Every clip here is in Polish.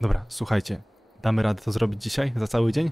Dobra, słuchajcie. Damy radę to zrobić dzisiaj? Za cały dzień?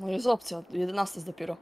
No jest opcja, 11 jest dopiero.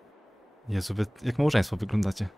Jezu, wy jak małżeństwo wyglądacie.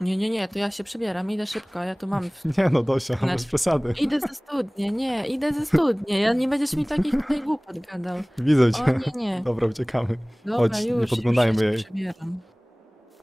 Nie, nie, nie, to ja się przebieram, idę szybko, ja tu mam... Nie no, Dosia, Znaczy- bez przesady. Idę ze studnie, nie, idę ze studnie, ja nie będziesz mi takich tutaj głupot gadał. Widzę O cię. nie, nie, Dobra, uciekamy. dobra, Chodź, nie już, podglądajmy już jej. się przebieram.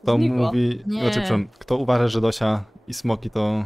Kto Znikła. mówi, Nie. znaczy, kto uważa, że Dosia i Smoki to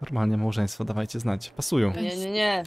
normalnie małżeństwo, dawajcie znać. Pasują. Nie, nie, nie.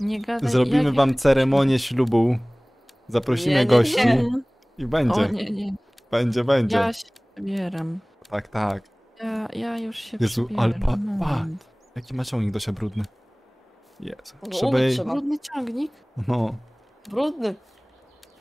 Nie gadaj, Zrobimy jak- wam ceremonię ślubu. Zaprosimy Nie, nie, gości nie. i O będzie. nie, nie, Będzie, będzie. ja się przebieram. Tak, tak. Ja, ja już się Jezu, przebieram. ale pa- pa. Jaki ma ciągnik Dosia brudny. Jezu. No, Trzeba umyć jej... trzeba. Brudny ciągnik? No, Brudny.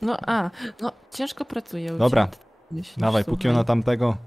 No a, no ciężko pracuję u Dobra. ciebie, myślisz, dawaj, póki słuchaj. ona tamtego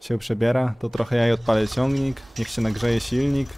się przebiera, to trochę ja jej odpalę ciągnik, niech się nagrzeje silnik.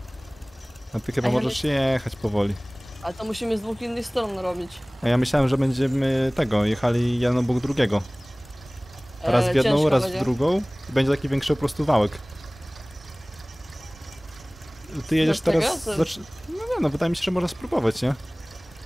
A ty chyba A ja możesz jechać powoli. Ale to musimy z dwóch innych stron robić. A ja myślałem, że będziemy tego, jechali jeden obok drugiego. Raz E, w jedną, ciężko raz będzie. w drugą i będzie taki większy po prostu wałek. Ty jedziesz tego? teraz... To- Znaczy, no nie no, wydaje mi się, że można spróbować, nie?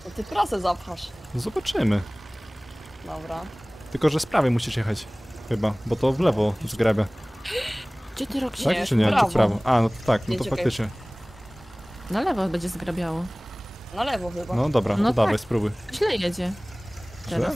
No ty prasę zapchasz. Zobaczymy. Dobra. Tylko, że z prawej musisz jechać. Chyba, bo to w lewo zgrabia. Gdzie ty rok Tak czy nie? w Czy prawo. w prawo? A, no to tak, no to czekaj. faktycznie. Na lewo będzie zgrabiało. Na lewo chyba. No dobra, No to dawaj, tak. spróbuj. Źle jedzie. Teraz.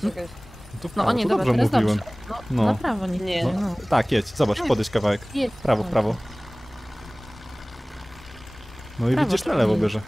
Źle? Czekaj. No to w No o prawo, nie, to dobra, dobrze teraz mówiłem. dobrze. No, No. na prawo nie. Nie. No. no. Tak, jedź, zobacz, podejdź kawałek. Jedź, Prawo, no. prawo. No i Prawo, widzisz, na prawo. lewo bierze.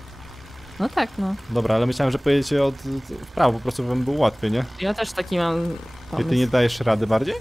No tak, no. Dobra, ale myślałem, że pojedziecie od w prawo, po prostu wam było łatwiej, nie? Ja też taki mam I pomysł. ty nie dajesz rady bardziej?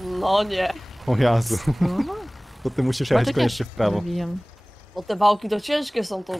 No nie. O Jezu, No, to ty musisz jechać koniecznie w prawo. Zabijam. Bo te wałki to ciężkie są, to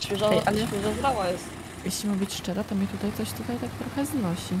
świeża, Ej, ale- świeża trawa jest. Jeśli ma być szczera, to mnie tutaj coś tutaj tak trochę znosi.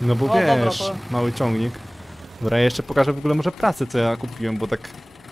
No bo O, dobra, wiesz, to- mały ciągnik. Dobra, ja jeszcze pokażę w ogóle może pracę, co ja kupiłem, bo tak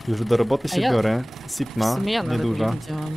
już do roboty się ja- biorę. Sipma, ja nieduża. nie widziałam.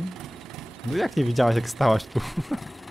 No jak nie widziałaś, jak stałaś tu?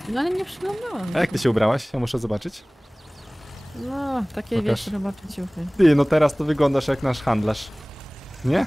No ale nie przyglądałam. A jak ty się ubrałaś? Ja muszę zobaczyć. No, takie Pokaż. wiesz, robocze ciuchy. Ty, no teraz to wyglądasz jak nasz handlarz. Nie?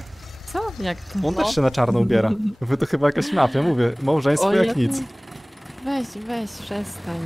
Co? Jak to? On No. też się na czarno ubiera. Wy to chyba jakaś mafia, mówię. Małżeństwo O, jak ja- nic. Weź, weź, przestań.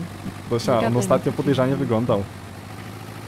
Dosia, on ostatnio podejrzanie wyglądał.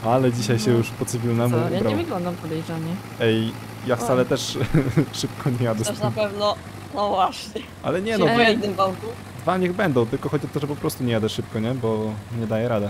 Ale dzisiaj się No. już po cywilnemu Co? Ja ubrał. nie wyglądam podejrzanie. Ej, ja wcale O. też szybko nie jadę Też na pewno. No właśnie. Ale nie no, Po Ej. jednym wałku. dwa niech będą, tylko chodzi o to, że po prostu nie jadę szybko, nie? Bo nie daję radę.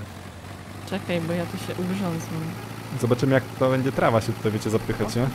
Czekaj, bo ja tu się ugrzązłam. Zobaczymy jak to będzie trawa się tutaj, wiecie, zapychać, nie?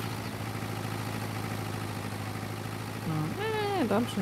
No, nie, dobrze.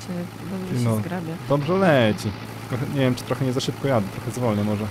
Cię, dobrze No. się zgrabia. Dobrze leci. Trochę, nie wiem, czy trochę nie za szybko jadę, trochę zwolnię może.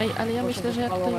Ej, ale ja myślę, że jak to.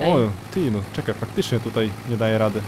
Ej. O, ty no, czekaj, faktycznie tutaj nie daje rady.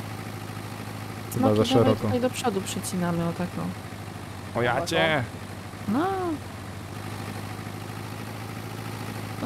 Chyba Smoki za dawaj szeroko. tutaj do przodu przycinamy o taką. O jacie! No. No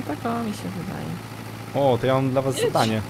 tak o mi się wydaje. O, to ja mam dla was Jedź. zadanie.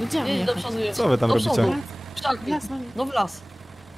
Gdzie mam Jedź do jechać? przodu jest. Co wy tam do robicie? Przodu. Las. No w las.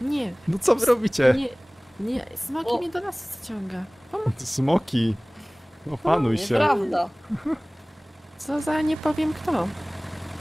Nie, No co wy robicie? nie, nie, smoki O. mnie do lasu zaciąga. Smoki. Opanuj się. Nieprawda. Co za nie powiem kto.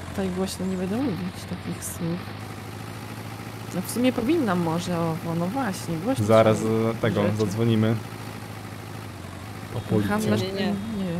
Tutaj głośno nie będę mówić takich słów. No w sumie powinnam może, o, o no właśnie, głośno. Zaraz trzeba. e, tego, rzeczy. zadzwonimy. Po policję. Handlarz, Nie, nie, nie. nie.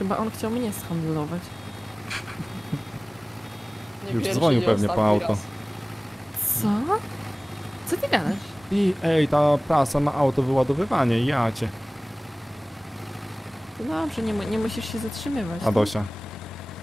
Chyba on chciał mnie shandlować. Nie Już pierwszy, dzwonił nie pewnie po ostatni auto. raz. Co? Co ty gadasz? I ej, ta prasa ma auto wyładowywanie, jacie. To dobrze, nie, mu- nie musisz się zatrzymywać. Adosia.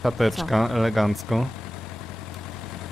Tateczka, elegancko.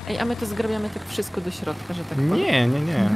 Ej, a my to zgrabiamy tak wszystko do środka, że tak powiem. Nie, nie, nie.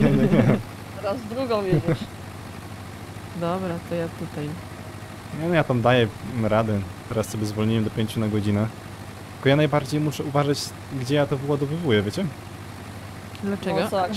Nie, nie, nie. Teraz drugą jedziesz. Dobra, to ja tutaj. Nie, no ja tam daję radę. Teraz sobie zwolniłem do 5 na godzinę. Tylko ja najbardziej muszę uważać, gdzie ja to wyładowywuję, wiecie? Dlaczego? No tak.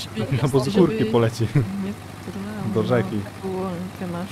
No bo z żeby górki poleci. Nie Do rzeki. No, łąkę masz,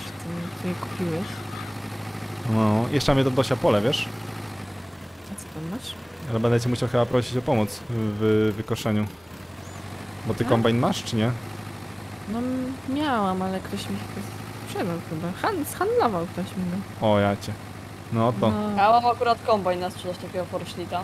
ty, kupiłeś. No, jeszcze mam jedno Dosia pole, wiesz? A co tam masz? Ale będę cię musiał chyba prosić o pomoc w wykoszeniu. Bo ty A? kombajn masz, czy nie? No miałam, ale ktoś mi chyba sprzedał chyba. Han, zhandlował ktoś mi go. O, jacie. No to, No, Ja mam akurat kombajn na sprzedaż takiego Forschnita.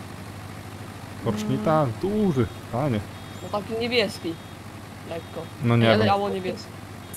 korcznita, duży, panie. No taki niebieski. Lekko. No nie Ale- wiem. Biało niebieski.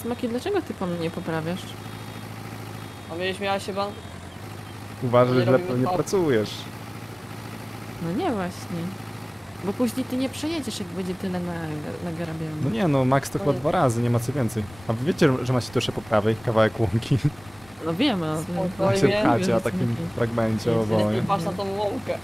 Smaki, dlaczego ty po mnie nie poprawiasz? A będziesz miała się pan? Uważaj, nie że pewnie tak. pracujesz. No nie właśnie. Bo później ty nie przejedziesz, jak będzie tyle na, nagrabione. No nie no, max to chyba dwa razy, nie ma co więcej. A wy wiecie, że macie tu jeszcze po prawej kawałek łąki? No wiemy o tym. Spokojnie. się wiem, pchacie na takim fragmencie oboje. Nie patrz na tą łąkę.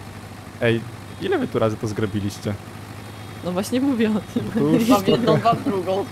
Ej, ile wy tu razy to zgrabiliście? No właśnie mówię o tym. Już Dwa w jedną, w drugą.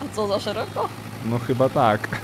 A co za szeroko? No chyba tak.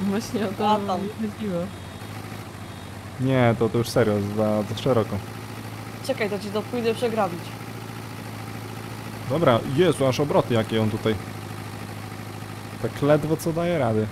Właśnie o to A tam. mi chodziło. Nie, to, to już serio, za, za szeroko. Czekaj, to ci to pójdę przegrabić. Dobra, Jezu, aż obroty jakie on tutaj. Tak ledwo co daje rady.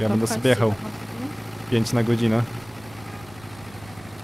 Ja będę sobie jechał się na mocno. 5 na godzinę.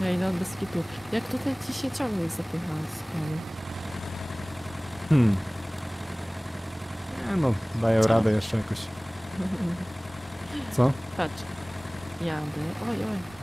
Ej, no bez kitu. Jak tutaj ci się ciągnik zapycha z? Hmm. Nie no, daję Co? radę jeszcze jakoś. Co? Patrz. Jadę. Oj, oj.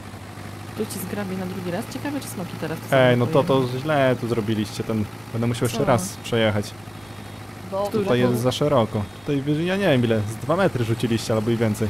Tu ci zgrabię na drugi raz. Ciekawe, czy smoki teraz to Ej, no to to źle tu zrobiliście ten. Będę musiał jeszcze Co? raz przejechać. Który? Tutaj jest za szeroko. Tutaj ja nie wiem ile, z 2 metry rzuciliście albo i więcej.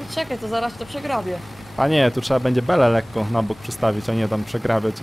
No czekaj, to zaraz to przegrabię. A nie, tu trzeba będzie belę lekko na bok przystawić, a nie tam przegrabiać.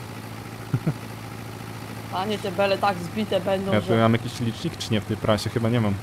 A nie, te bele tak zbite będą, Ja tu że... mam jakiś licznik czy nie w tej prasie? Chyba nie mam.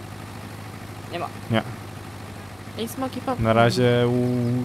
Nie ma. Nie. Ej, smoki pop. Na razie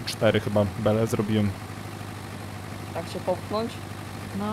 U4 chyba belę zrobiłem. Tak się popchnąć. No,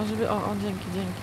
może by... O, o, dzięki, dzięki.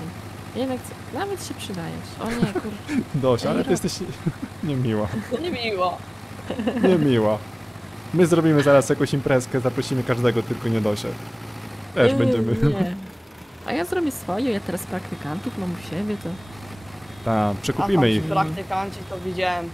Jednak nawet się przydajesz. O nie, kurczę. Dość, ale ty jesteś niemiła. Nie miło. Niemiła. My zrobimy zaraz jakąś imprezkę, zaprosimy każdego, tylko nie Dosię. Też Yy, będziemy. Nie. A ja zrobię swoje, ja teraz praktykantów mam u siebie, to, Tak, A tam przekupimy ci ich. praktykanci to widziałem.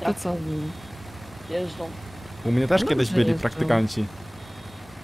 to Jak co? jeżdżą. U mnie też No kiedyś byli jeżdżą. praktykanci.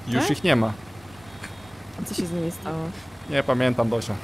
Już Tak? ich nie ma. A co się z nimi stało? Nie pamiętam Dosia.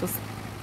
To,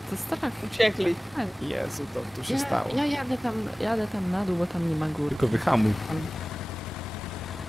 to strach. Uciekli. Jezu, to tu się Ja, stało. ja jadę tam, jadę tam na dół, bo tam nie ma gór. Tylko wyhamuj.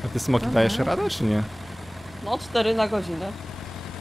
A ty smoki Dobra. dajesz radę, czy nie? No, 4 na godzinę.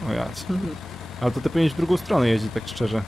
O jać. Ale to ty powinieneś w drugą stronę jeździć, tak szczerze.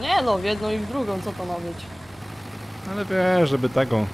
Nie no, w jedną i w drugą, co to ma być? Ale wiesz, żeby tego...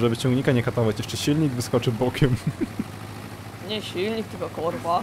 Żeby ciągnika nie katować, jeszcze silnik wyskoczy bokiem. Nie silnik, tylko korba.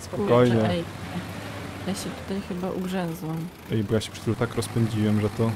Spokojnie. Ej. Ja się tutaj chyba ugrzęzłam. Ej, bo ja się przed chwilą tak rozpędziłem, że to...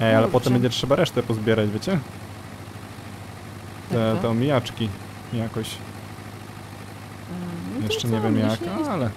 Ej, ale Kurczę. potem będzie trzeba resztę pozbierać, wiecie? Te, te omijaczki jakoś. A, no Jeszcze co, nie wiem jak, jeździł- ale...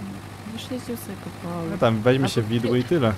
Będziesz jeździł sobie po. No tam weźmie A się widły i tyle.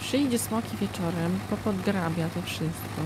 Przyjdzie smoki wieczorem, popodgrabia to wszystko.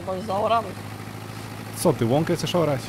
Chyba już zaoramy. Co ty, łąkę chcesz orać?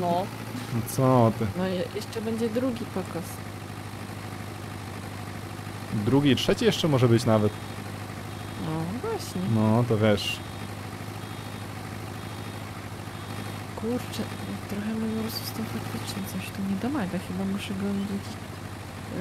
No, No co ty? No jeszcze będzie drugi pokos. Drugi, trzeci jeszcze może być nawet. No właśnie. No, to wiesz. Kurczę, trochę mój Ursus to faktycznie coś tu nie domaga. Chyba muszę go jakiś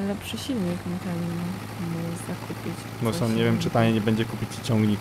lepszy silnik ten mu zakupić. No Coś sam nie wiem, czy taniej nie będzie kupić ci ciągnik.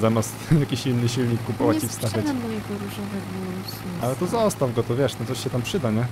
Zamiast jakiś inny silnik kupować nie i wstawiać. sprzedam mojego różowego Ursusa. Ale to zostaw go, to wiesz, no coś się tam przyda, nie?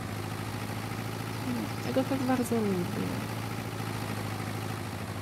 Ja go tak bardzo lubię.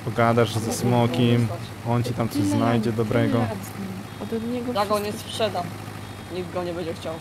Pogadasz ze smokim, on ci tam coś Ile znajdzie lat- dobrego. ile lat z nim? Ode niego Ja go nie wszystko- sprzedam. Nikt go nie będzie chciał.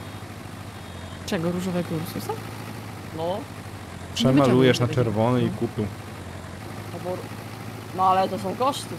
Czego? Różowego Ursusa? No, Przemalujesz na czerwony i tego. kupił. no bo... No ale to są koszty.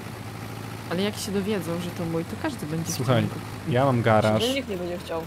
Ale jak się dowiedzą, że to mój, to każdy będzie Słuchaj, chciał Ja mam garaż. Że nikt nie będzie chciał.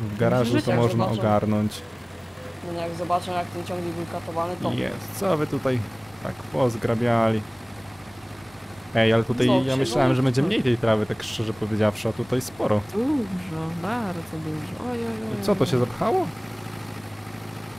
W garażu to można zobaczą. ogarnąć. No jak zobaczą jak ten ciągnik był katowany, to... Jest, co wy tutaj tak pozgrabiali? Ej, ale tutaj Co, ja myślałem, że no, będzie mniej tej trawy, tak szczerze powiedziawszy, a tutaj sporo. Dużo, bardzo dużo. Oj, oj, co, to się zapchało?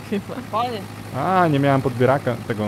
Chyba. Panie, A, nie miałem podbieraka tego,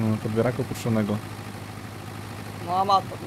no, podbieraka opuszczonego. no amator.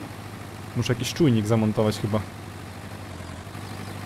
Muszę jakiś czujnik zamontować chyba.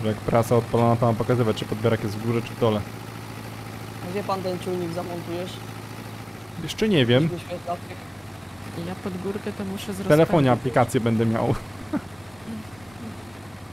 Że jak praca odpalona, to mam pokazywać, czy podbierak jest w górze, czy w dole. A Gdzie pan ten czujnik zamontujesz? Jeszcze nie wiem. Ja pod górkę to muszę W zrobić. telefonie aplikację będę miał.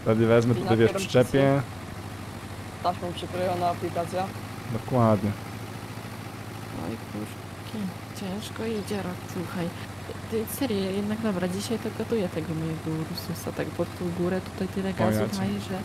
Wtedy wezmę I tutaj, wiesz, przyczepię. Taśmą przyklejona aplikacja. Dokładnie. Oj kurczki, ciężko idzie rok, słuchaj. Ty, serio, jednak dobra, dzisiaj to gotuję tego mojego Ursusa, tak pod tą górę tutaj tyle gazu Pojacie. daje, że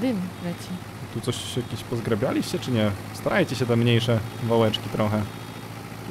dym leci. Tu coś jakieś pozgrabialiście, czy nie? Starajcie się te mniejsze wałeczki trochę.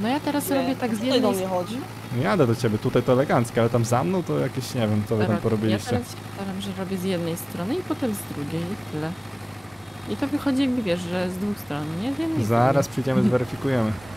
No ja teraz Nie, robię tak z tutaj do jednej mnie chodzi. Jadę do ciebie, tutaj to eleganckie, ale tam za mną to jakieś, nie wiem, co wy tam porobiliście. Ja teraz się staram, że robię z jednej strony i potem z drugiej i tyle. I to wychodzi jakby wiesz, że z dwóch stron, nie? Z jednej Zaraz przyjdziemy, zweryfikujemy.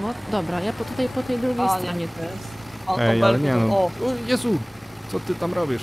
No dobra, ja po tutaj po tej drugiej A, nie. stronie teraz. A, to Ej, ale belkę nie tu- no. O, O, Jezu, co ty tam robisz?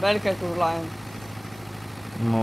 belkę turlają. No,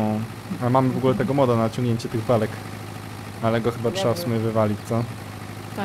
a mamy w ogóle tego moda na ciągnięcie tych belek. Ale go chyba Nie trzeba w wiem. sumie wywalić, co? Ja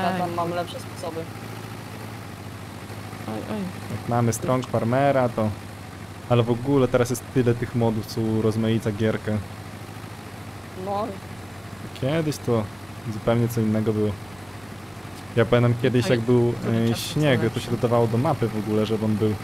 Tak. tam mam lepsze sposoby. Oj, oj. Jak mamy Strong Farmera, to... Ale w ogóle teraz jest tyle tych modów, co rozmaica gierkę. No, Kiedyś to zupełnie co innego było. Ja pamiętam kiedyś jak był e, śnieg, to się dodawało do mapy w ogóle, żeby on był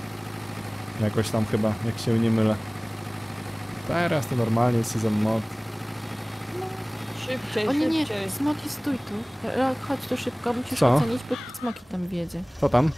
jakoś tam chyba, jak się nie mylę. Teraz to normalnie jest season mod. szybciej, O nie, nie, szybciej. smoki stój tu. Ro- Chodź tu szybko, musisz Co? ocenić, bo smoki tam wiedzie. Co tam?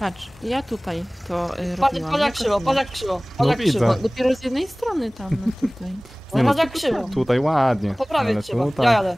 Patrz, ja tutaj to y, Patrz, robiłam. patrz ja jak krzywo, patrz jak krzywo, No jak widzę. krzywo. No, dopiero z jednej strony tam, no tutaj. No Nie patrz no, jak krzywo. Tutaj ładnie. Poprawię ale trzeba, tutaj... ja jadę.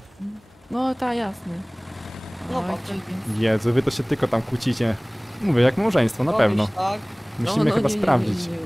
No tak, jasne. No. Jezu, wy to się tylko tam kłócicie. Mówię, jak małżeństwo, na pewno. Tak? Musimy No, no, chyba nie, nie, sprawdzić. Nie.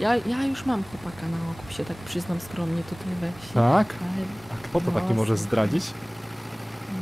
Ja, ja już mam chłopaka na okup, się tak przyznam skromnie tutaj we wsi. Tak? Ale A kto to taki No, może zdradzić?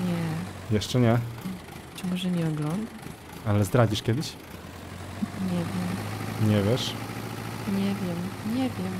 nie. Jeszcze nie. Czy może nie ogląda? Ale zdradzisz kiedyś? Nie wiem. Nie wiesz. Nie wiem. Nie wiem.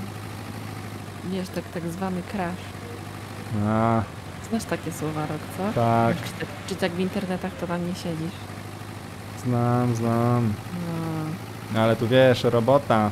Wiesz, tak, tak zwany crash. A, Znasz takie słowa, Rok, co? tak, Czy, tak, czy tak w internetach to tam nie siedzisz? znam, znam. No, Ale tu wiesz, robota.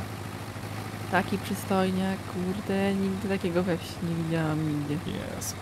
taki przystojniak, kurde, nigdy takiego we wsi nie widziałam nigdzie. Jest.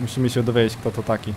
Musimy się dowiedzieć, kto to taki.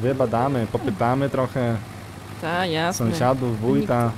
Wybadamy, popytamy trochę Ta, jasne. sąsiadów, wójta.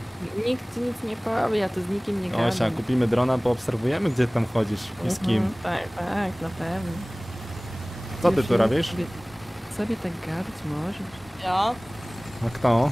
Nikt ci nic nie powie, ja to z nikim nie gadam. Osia, kupimy drona, poobserwujemy, gdzie tam chodzisz i z kim. Mhm, Tak, tak, na pewno. Co ty Już tu robisz? Sobie, sobie tak gadać możesz. Ja? A kto?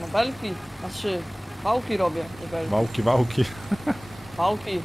No belki, znaczy pałki robię, nie belki. Wałki, wałki. Pałki.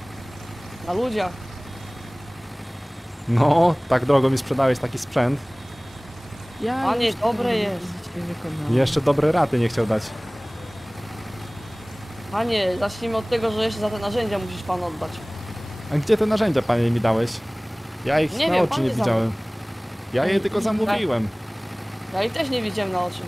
Na ludziach. No, tak drogo mi sprzedałeś taki sprzęt. Ja Panie, dobre jest. Jeszcze dobre raty nie chciał dać. Panie, zacznijmy od tego, że jeszcze za te narzędzia musisz pan oddać. A gdzie te narzędzia, panie, mi dałeś? Ja ich Nie na wiem, oczy pan nie je widziałem. Ja je tylko tak. zamówiłem. Ja i też nie widziałem na oczy.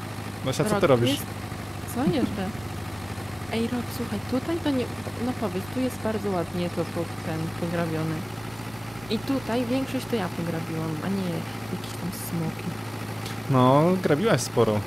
Nosia, co ty robisz? Jest... Co jeszcze? Ej, Rok, słuchaj, tutaj to nie... No powiedz, tu jest bardzo ładnie to po, ten pograbione. I tutaj większość to ja pograbiłam, a nie jakieś tam smoki. No, grabiłaś sporo.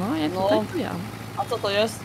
No, ja No. tutaj to ja. A co to jest?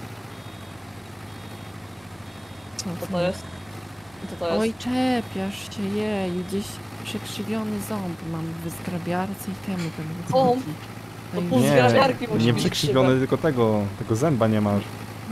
Co, Co to jest? Co to jest? Oj, czepiasz się, jeju, gdzieś przekrzywiony ząb mam w zgrabiarce i temu tak Ząb? To pół zgrabiarki musi nie przekrzywiony, tylko tego, tego zęba nie masz.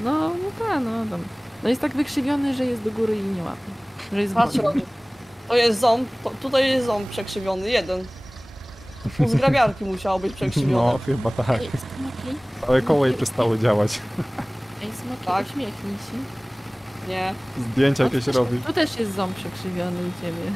No, no tak, no tam. No jest tak wykrzywiony, że jest do góry i nie łapie. Że jest Patrz. To jest ząb, to, tutaj jest ząb przekrzywiony, jeden. Pół zgrabiarki musiało być przekrzywione. No, chyba tak. Ej, smoki, Całe koło jej przestało działać. ej, smoki, Tak. uśmiechnij się. Nie, Zdjęcia O, jakieś też- robi. Tu też jest ząb przekrzywiony u ciebie.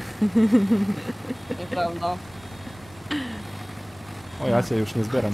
nieprawda. O, ja cię już nie zbieram.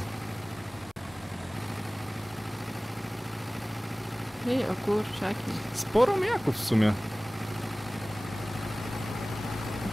Ej, o kurczaki. Sporo mijaków w sumie.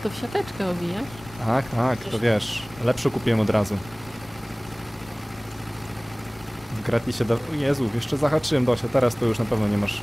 To w siateczkę obijasz? Tak, tak, to wiesz. Lepsze kupiłem od razu. W gratisie da... O Jezu, jeszcze zahaczyłem Dosia, teraz to już na pewno nie masz.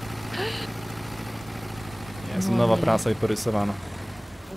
Jezu, No nowa prasa i porysowana.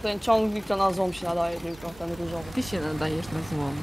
Ten ciągnik to na ząb się nadaje tylko, ten różowy. Ty się nadajesz na złom.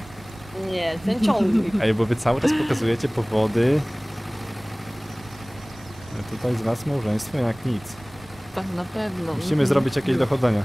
Nie, ten ciągnik. Ej, bo wy cały czas pokazujecie powody. A tutaj z was małżeństwo jak nic. Tak, na pewno. Musimy Mhm. zrobić jakieś dochodzenia.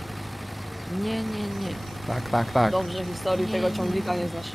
Nie, nie, nie. Tak, tak, tak. Dobrze historii tego ciągnika nie znasz.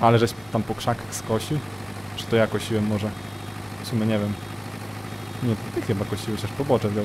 Ale żeś tam po krzakach skosił? Czy to ja kosiłem może? W sumie nie wiem. Nie, to ty chyba kosiłeś, aż pobocze wziął.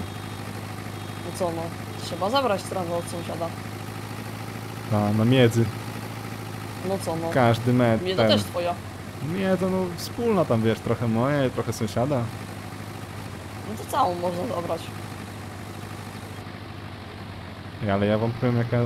No co no, trzeba zabrać trawę od sąsiada. Na, na miedzy. No co no, Każdy metr to ten. też twoja. Miedza, no wspólna tam, wiesz, trochę moje, trochę sąsiada. No to całą można zabrać. Ale ja wam powiem, jak ja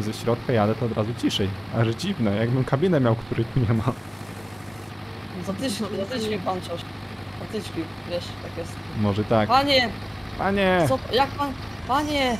ze środka jadę, to od razu ciszej. Aż dziwne, jakbym kabinę miał, której tu nie ma. Zatyczki, zatyczki panczasz. Zatyczki, wiesz, tak jest. Może tak. Panie, Panie! co, jak pan, panie!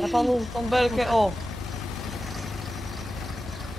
Ja panu tą belkę, o,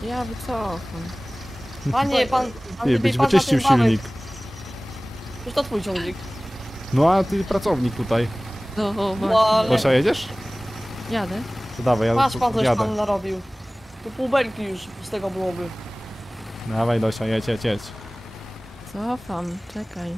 Ja wycofam. panie, pan, pan lepiej byś pan wyczyścił silnik. Przecież to twój ciągnik. No a ty pracownik tutaj. No, No, właśnie. ale- Gosia, jedziesz? Jadę. To dawaj, ja Patrz pan, coś jadę. pan narobił. Tu pół belki już z tego byłoby. Dawaj Dosia, jedź, jedź, jedź. Cofam, czekaj.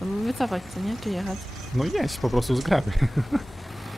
No, wycofać co nie? Czy jechać? No jedź, po prostu zgraby.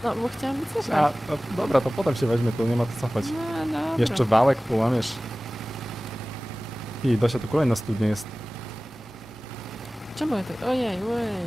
No, bo chciałam A, wycofać. no, dobra, to potem się weźmie, to nie ma co cofać. No, dobra. Jeszcze wałek połamiesz. I Dosia, tu kolejna studnia jest. Czemu ja tak? Ojej, ojej.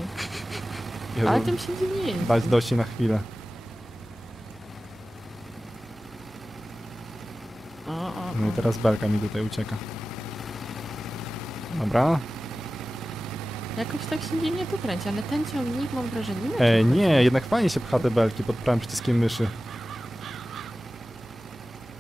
Ale tym się dziwnie jest. Dać Dosi na chwilę. O, o, No i teraz belka mi tutaj ucieka. Dobra. Jakoś tak się dziwnie tu kręci, ale ten ciągnik mam wrażenie... Ej, chodzi. nie, jednak fajnie się pcha te belki pod prawym przyciskiem myszy.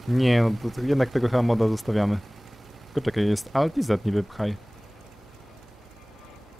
Nie, no to, to jednak tego chyba moda zostawiamy. Tylko czekaj, jest Alt i Z niby pchaj.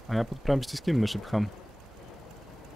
A ja pod prawym przyciskiem myszy pcham.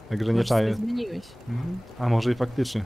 Także nie czaję. zmieniłeś. Mhm. A może i faktycznie.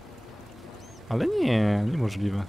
Ale nie, niemożliwe.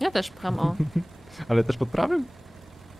Ja też pcham, o. Ale też pod prawym?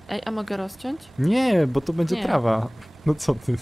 Ej, a mogę rozciąć? Nie, bo to będzie Nie. trawa. No co ty?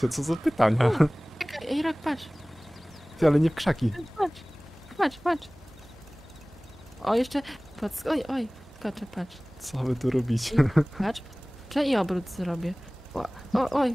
To co za pytania? Czekaj, ej, Rok, patrz. Ty, ale nie w krzaki. Patrz, patrz, patrz. O, jeszcze... Pod... Oj, oj, skoczę, patrz. Co wy tu robicie? Patrz. Czy i obrót zrobię. O, o, oj,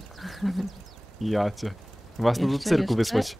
Ja cię. Was tu do Jeszcze, cyrku jeszcze. wysłać.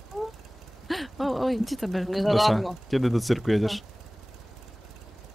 o, oj, gdzie ta belka? Nie za Dosia, darmo. kiedy do cyrku jedziesz?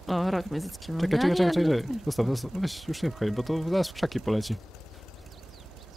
O, rok mnie zatrzymał. Czekaj, czekaj, czekaj, no, czekaj. Zostaw, zostaw. Weź, już nie pchaj, bo to zaraz w krzaki poleci.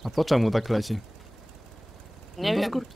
A to czemu tak leci? no, Nie z wiem. Górki,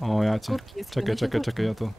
O, ja cię. górki jest Czekaj, czekaj, górki. czekaj, ja to...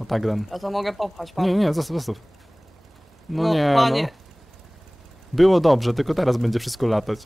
O tak dam. Ja to mogę popchać, pan. Nie, nie, zostaw, zostaw. No, No, nie, panie. Było dobrze, tylko teraz będzie wszystko latać.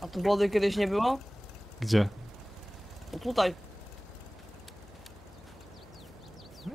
A tu wody kiedyś nie było? Gdzie? No tutaj.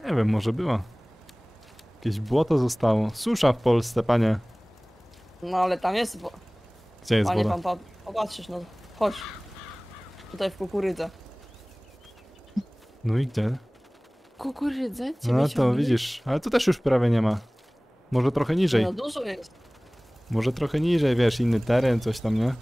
Nie wiem, może była. Jakieś błoto zostało. Susza w Polsce, panie. No ale tam jest, bo... Gdzie jest panie woda? pan, pan popatrzysz, no chodź. Tutaj w kukurydzę. No i gdzie? Kukurydzę? Ciebie No to ciągnie? widzisz, ale tu też już prawie nie ma. Może trochę niżej. No dużo jest. Może trochę niżej, wiesz, inny teren, coś tam, nie?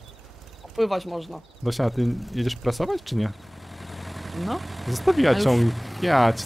Opływać można. Dosia, a ty jedziesz prasować, czy nie? No, Zostawiła już- ciąg. Ja, ci-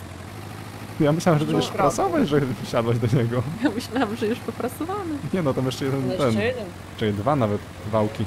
ja myślałem, że Już będziesz prawda. prasować, że wsiadłaś do niego. ja myślałam, że już popracowany. Nie no, tam jeszcze jeden No ten. jeszcze jeden. Czyli dwa nawet wałki.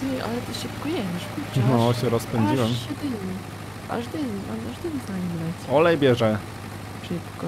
Ty, ale ty szybko jedziesz, kurczę. No, aż- się rozpędziłem. Aż się dymi. Aż dymi, aż dymi za nim leci. Olej bierze. Szybko.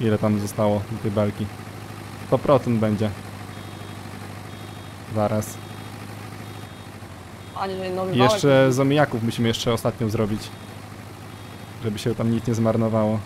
Ile tam zostało do tej belki? 100% będzie. Zaraz. A nie, nowy I wałek. jeszcze z omijaków musimy jeszcze ostatnią zrobić. Żeby się tam nic nie zmarnowało.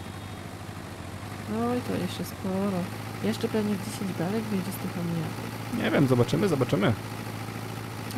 Oj, to jeszcze sporo. Jeszcze pewnie 10 belek wyjdzie z tych omniaków. Nie wiem, zobaczymy, zobaczymy.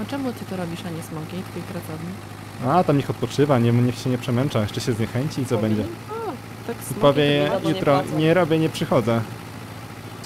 A czemu ty to robisz, a nie Smogiej, twój pracownik? A, tam niech odpoczywa, nie, niech się nie przemęcza, jeszcze się zniechęci i co będzie? Tak I smoki powie to nie jutro, płacą. nie robię, nie przychodzę.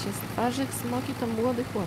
się z twarzy smoki to młody chłop.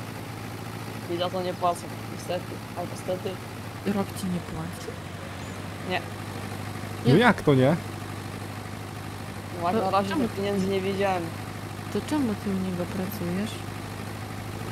I za to nie płacą, niestety. Ale niestety. Rok ci nie płaci? Nie. No Nie. jak to nie? No, jak To na razie czemu? tych pieniędzy nie wiedziałem. To czemu ty u niego pracujesz?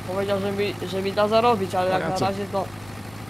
Powiedział, że mi, że mi da zarobić, ale jak A ja na co? razie to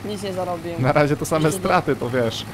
nic nie zarobiłem. Na razie to same Jeszcze do- straty, to wiesz.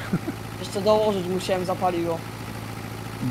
Jeszcze dołożyć musiałem zapaliło.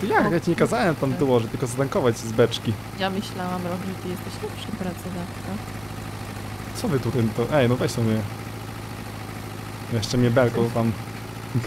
Jak? Ja ci nie kazałem tam dołożyć, tylko zatankować z beczki. Ja myślałam, Rok, że ty jesteś lepszy pracodawca. Co wy tutaj to... Ej, no weź to mnie. Jeszcze mnie belką tam...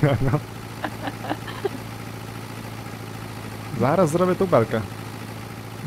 No. Zaraz zrobię tą belkę.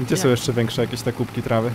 Gdzie są jeszcze większe jakieś te kubki trawy?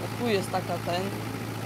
No tu jest taka ten,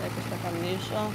jakaś taka mniejsza.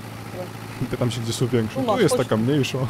Pytam się, gdzie są większe. Tu Tu jest taka mniejsza.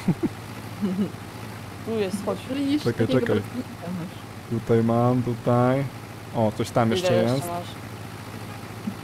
Tu jest, chodź. Widzisz, Czekaj, takiego czekaj. masz. Tutaj mam, tutaj. O, coś tam Ile jeszcze jest. masz?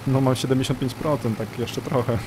No mam 75%, tak jeszcze trochę.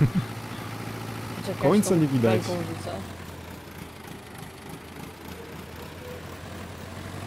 Czekaj, Końca tą nie widać. rzucę.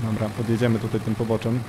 Dobra, podjedziemy tutaj tym poboczem.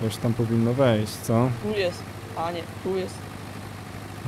Coś tam powinno wejść, co? Tu jest. A nie, tu jest.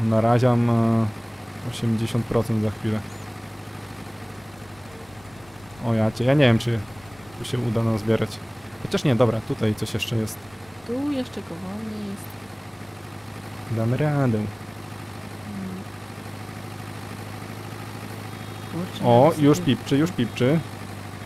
Naraziam e, 80% za chwilę. O ja cię, ja nie wiem czy tu się uda nam zbierać. Chociaż nie, dobra, tutaj coś jeszcze jest. Tu jeszcze go wolniej jest. Damy radę. Kurczę, O, już sobie pipczy, już pipczy.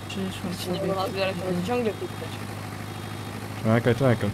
Przyszłam Jeśli nie sobie. można zbierać, będzie ciągle pikać. Czekaj, czekaj.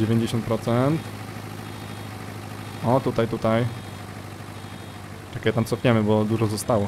90%. O, tutaj, tutaj. Czekaj, tam cofniemy, bo dużo zostało.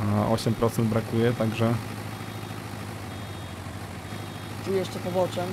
A 8% brakuje, także Tu jeszcze poboczem.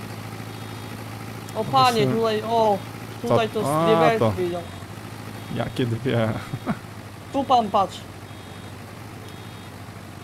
O panie, właśnie- tutaj, o! Tutaj to dwie to. belki idą. jakie dwie. Tu pan patrz.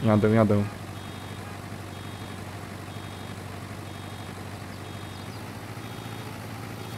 Jadę, jadę.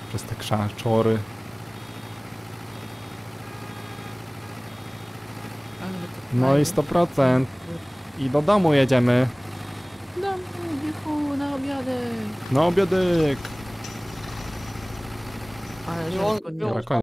Przez te krzaczory. Ale to No i 100%. I do domu jedziemy. No, wiechu, na obiadek. No obiadek. Ale że on- zgodnie. Dobra, koniec.